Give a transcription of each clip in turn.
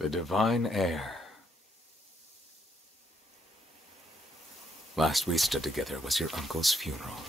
The divine heir. Last we stood together was your uncle's funeral.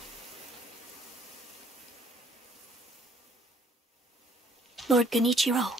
Lord Genichiro.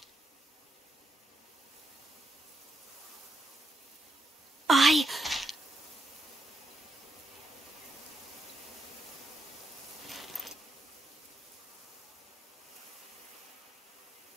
I...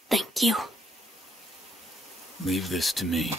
Thank you. Leave this to me.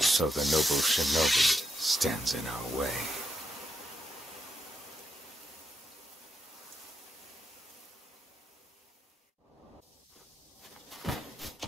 So the noble shinobi stands in our way.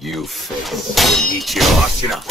You face Genichiro Ashina!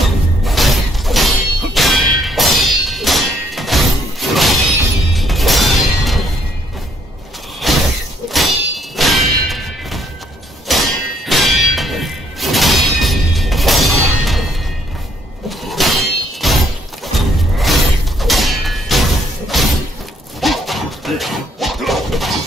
A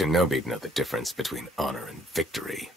Shinobi'd know the difference between honor and victory.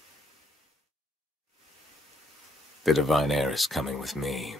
The divine heir is coming with me.